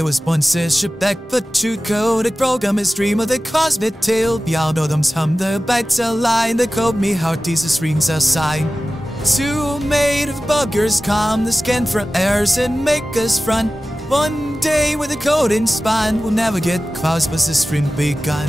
There was once a shipwreck, but two coded program a stream of the cosmic tale. Beyond autumn's hum, the bites a line, the code me heart, these streams a sign. Two made of buggers calm the skin from airs and make us run. One day with a code in spine, we'll never get clouds, but the stream begun.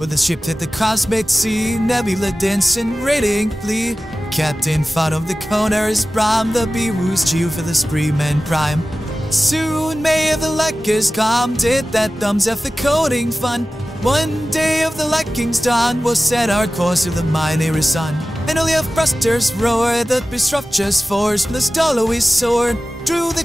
when the ship hit the cosmic sea, Nebula dancing radiantly. Captain thought of the corners, Bram the Beerus cheer for the Scream and Prime. Soon may the Leckers come, did that thumbs up the coding fun. One day of the Leckings dawn, we'll set our course to the binary Sun. And only a thrusters roar, the disruptors force the Stolowy sword. Through the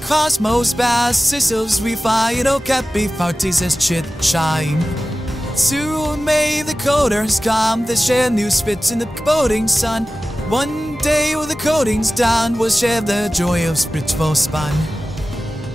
cosmos vast, sizzles we find, oh Cappy parties as shit shine. Soon may the coders come to share new spits in the coding sun. One day when the coding's done, we'll share the joy of spits spiritual spun.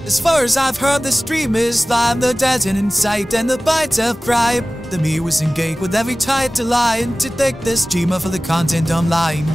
As far as I've heard, the stream is live, the dead in sight, and the bites of pride. The me was engaged with every tide to line to take the streamer for the content online.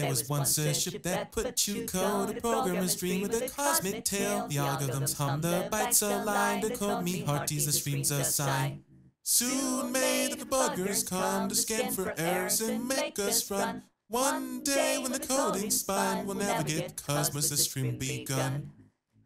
There was once a ship that put you code, a programmer's dream with a cosmic tale. The algorithms hum, the bytes aligned, the code me hearties, the streams a sign. Soon may the buggers come to scan for errors and make us run. One day when the coding's fine, we'll navigate cosmos, the stream begun.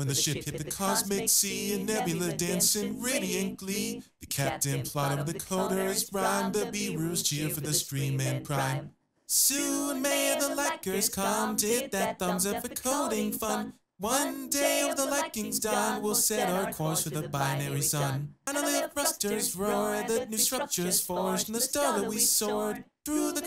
when the ship hit the cosmic sea and Nebula dancing radiant glee, the captain plotted with the coders rhyme, the Beerus cheer for the stream and prime. Soon may the Lackers come hit that thumbs up for coding fun. One day with the Lackings done, we'll set our course for the binary sun. And the thrusters roar, the new structures forged, and the star that we soared. Through the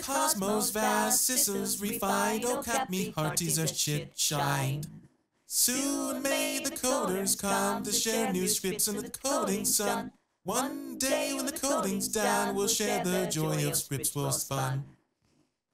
cosmos vast, sizzles refined, oh, oh cap me hearties are shit shined. Soon may the coders come to share new scripts in the coding sun. One day when the coding's done, we'll share the joy of scripts for fun.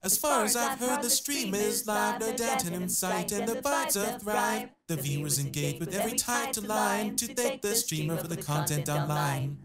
As far as I've heard, the stream is live, no doubt and in sight, and the bites are thrive. The viewers engage with every title line to thank the streamer for the content online.